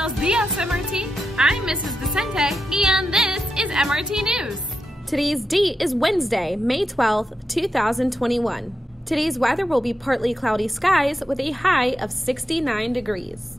Buenos dias, MRT. I'm Mrs. Vicente, and this is MRT News. Today's date is Wednesday, May 12th, 2021. Today's weather will be partly cloudy skies with a high of 69 degrees.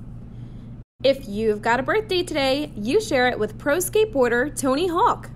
If you've got a birthday today, you share it with pro skateboarder Tony Hawk.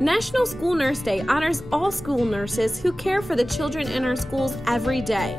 National School Nurse Day honors all school nurses who care for the children in our schools every day.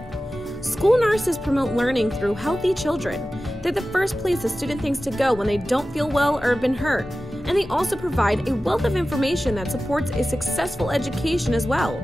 School nurses promote learning through healthy children. They're the first place a student thinks to go when they don't feel well or have been hurt. And they also provide a wealth of information that supports a successful education as well.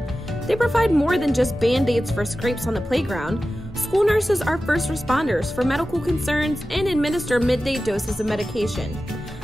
They provide more than just band aids for scrapes on the playground. School nurses are first responders for medical concerns and administer midday doses of medication.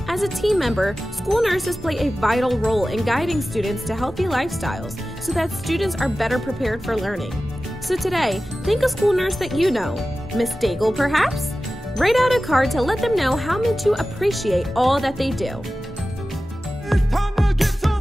As a team member, school nurses play a vital role in guiding students to healthy lifestyles so that students are better prepared for learning. So today, think a school nurse that you know. Miss Daigle, perhaps? Write out a card to let them know how much you appreciate all that they do.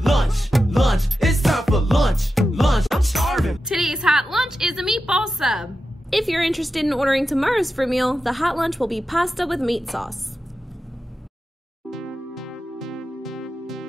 Lunch, lunch, it's time for lunch, lunch. I'm starving. Today's hot lunch is a meatball sub. If you're interested in ordering tomorrow's fruit meal, the hot lunch will be pasta with meat sauce.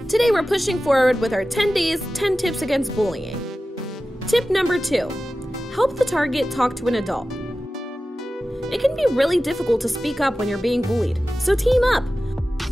Today we're pushing forward with our 10 days, 10 tips against bullying. Tip number two help the target talk to an adult. It can be really difficult to speak up when you're being bullied, so team up.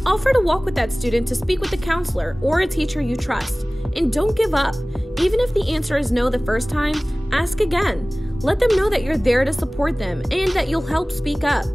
Offer to walk with that student to speak with a counselor or a teacher you trust. And don't give up. Even if the answer is no the first time, ask again. Let them know that you're there to support them and that you'll help speak up.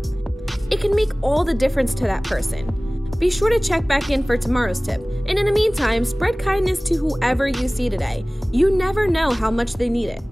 It can make all the difference to that person. Be sure to check back in for tomorrow's tip. And in the meantime, spread kindness to whoever you see today. You never know how much they need it.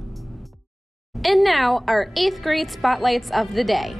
And now, our eighth grade spotlights of the day.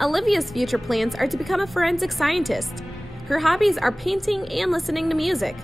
Olivia's future plans are to become a forensic scientist. Her hobbies are painting and listening to music.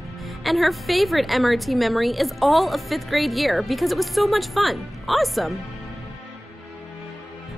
And her favorite MRT memory is all of fifth grade year because it was so much fun. Awesome!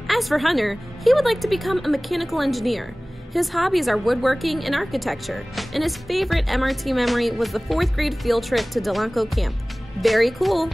As for Hunter, he would like to become a mechanical engineer. His hobbies are woodworking and architecture, and his favorite MRT memory was the fourth grade field trip to Delanco Camp. Very cool!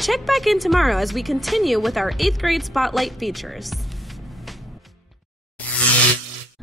Check back in tomorrow as we continue with our 8th grade spotlight features.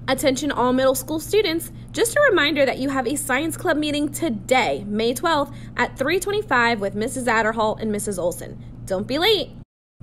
Attention all middle school students, just a reminder that you have a science club meeting today, May 12th at 325 with Mrs. Adderhall and Mrs. Olson. Don't be late.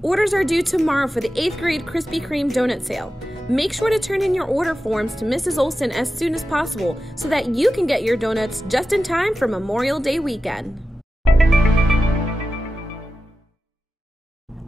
Orders are due tomorrow for the 8th grade Krispy Kreme donut sale. Make sure to turn in your order forms to Mrs. Olson as soon as possible so that you can get your donuts just in time for Memorial Day weekend.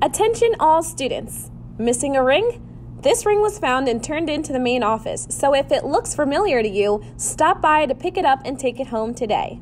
Attention all students. Missing a ring? This ring was found and turned into the main office, so if it looks familiar to you, stop by to pick it up and take it home today.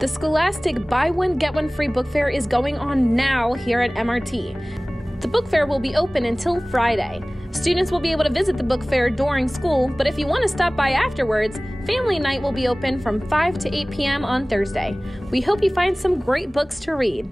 The Scholastic Buy One Get One Free Book Fair is going on now here at MRT. The book fair will be open until Friday. Students will be able to visit the book fair during school, but if you want to stop by afterwards, family night will be open from 5 to 8 p.m. on Thursday. We hope you find some great books to read.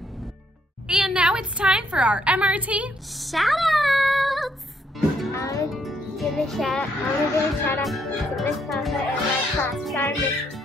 And now it's time for our MRT Shout outs! I would give a shout out. I would give a shout out to Miss Papa and my class. Sorry,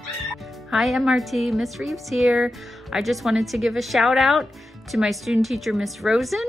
Hi MRT, Miss Reeves here. I just wanted to give a shout out to my student teacher, Miss Rosen.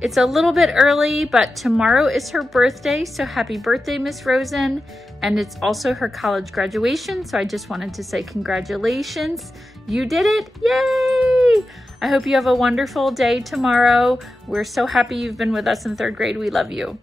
It's a little bit early, but tomorrow is her birthday, so happy birthday, Miss Rosen. And it's also her college graduation, so I just wanted to say congratulations. You did it! Yay! I hope you have a wonderful day tomorrow. We're so happy you've been with us in third grade. We love you.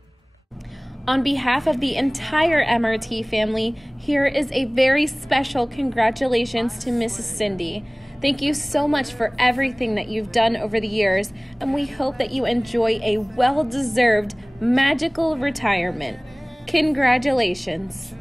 On behalf of the entire MRT family, here is a very special congratulations to Mrs. Cindy. Thank you so much for everything that you've done over the years, and we hope that you enjoy a well deserved, magical retirement. Congratulations.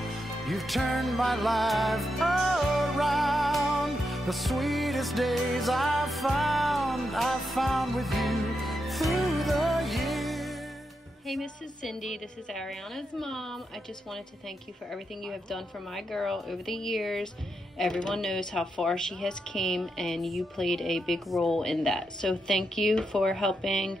Turned my life around. The sweetest days I found, I found with you through the years. Hey, Mrs. Cindy, this is Ariana's mom. I just wanted to thank you for everything you have done for my girl over the years. Everyone knows how far she has came, and you played a big role in that. So thank you for helping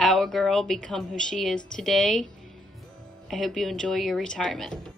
our girl become who she is today. I hope you enjoy your retirement.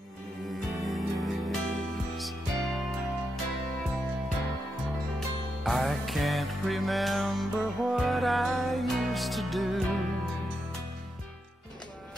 I can't remember what I used to do.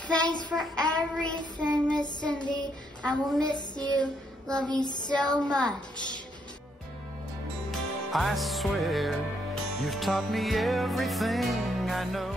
Thanks for everything, Miss Cindy. I will miss you. Love you so much. I swear you've taught me everything I know.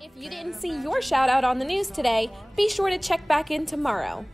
If you didn't see your shout out on the news today, be sure to check back in tomorrow.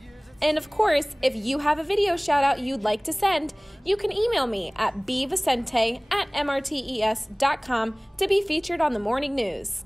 And of course, if you have a video shout out you'd like to send, you can email me at bvicente at mrtes.com to be featured on the morning news.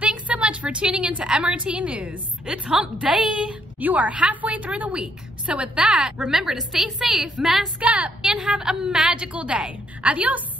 Thanks so much for tuning into MRT News. It's hump day. You are halfway through the week. So with that, remember to stay safe, mask up, and have a magical day. Adios.